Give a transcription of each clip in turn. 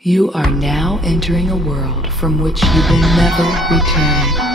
You are now entering a world from which you will never return.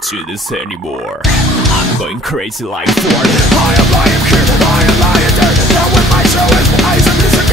Do this anymore. I'm going crazy like Ford. I am, am here, I am, am there. Now with my show is eyes and music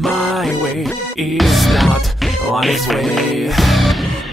My way is not on way.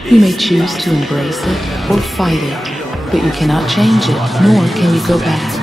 You may choose to embrace it or fight it, but you cannot change it, nor can you go back.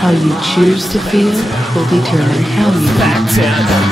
How you choose to feel will determine how you then,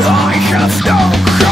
I have no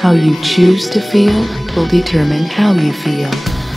How you choose to feel will determine how you feel.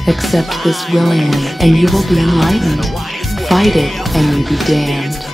Accept this willingly, and you will be enlightened. Fight it, and you be damned.